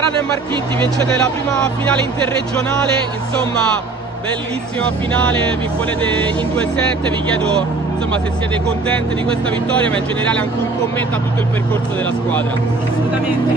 Carano e Marchitti vincete la prima finale interregionale, insomma bellissima finale, vi volete in 2-7, vi chiedo insomma, se siete contenti di questa vittoria ma in generale anche un commento a tutto il percorso della squadra. Assolutamente,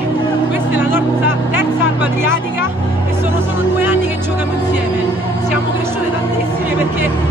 questa è la nostra terza Alba Adriatica e sono solo due anni che giochiamo insieme, siamo cresciute tantissime perché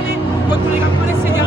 Nacionales, porque los campeones se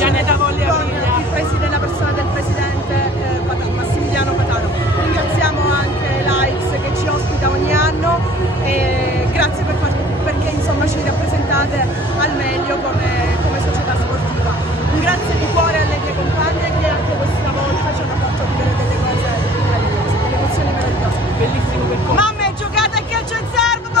al meglio come, come società sportiva. Un grazie di cuore alle mie compagne che anche questa volta ci hanno fatto vivere delle cose meravigliose, delle emozioni meravigliose. Bellissimo percorso. Mamme, giocate a calcio in serbo!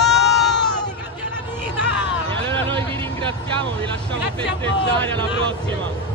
Ti cambia la vita! E allora noi vi ringraziamo, vi lasciamo Grazie festeggiare alla prossima.